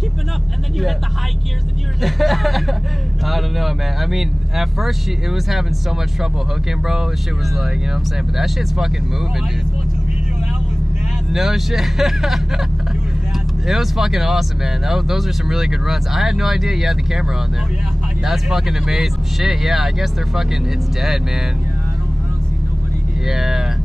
Keeping up, and then you Yeah. hit the high gears, and you were just. I don't know, man. I mean, at first she it was having so much trouble hooking, bro. Shit was like, you know what I'm saying? But that shit's fucking Bro, moving, I dude. just watched the video. That was nasty. No shit. It was nasty. it was fucking awesome, man. That, those are some really good runs. I had no idea you had the camera on there. Oh yeah. That's fucking amazing. Shit, yeah. I guess they're fucking. It's dead, man. yeah, I don't, I don't see nobody here. Yeah.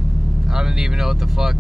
I don't even know what the fuck.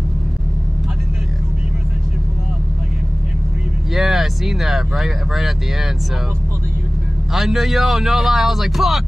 I think the two beamers and shit pull up like M- M3. even. Yeah, I seen that right right at the end. So Almost pulled a U-turn. I know, yo, no lie. I was like, fuck.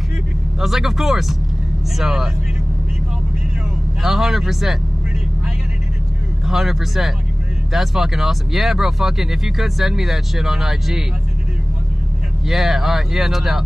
I was like, of course. So, uh, this video, we call the video. That's a hundred percent, Pretty. I gotta edit it too. hundred percent. Pretty fucking great. That's fucking awesome. Yeah, bro. Fucking, if you could send me that shit on IG. I sent it to you once again. Yeah. All right. Yeah, no doubt.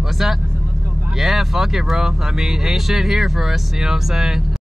What's that? I said, let's go back. Yeah, fuck it, bro. I mean, ain't shit here for us. You know what I'm saying?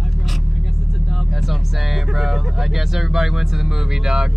All right, bro. I guess it's a dub. That's what I'm saying, bro. I guess everybody went to the movie, dog.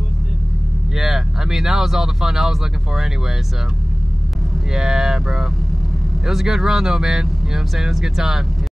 Yeah, I mean that was all the fun I was looking for anyway, so yeah, bro. It was a good run though, man. You know what I'm saying? It was a good time.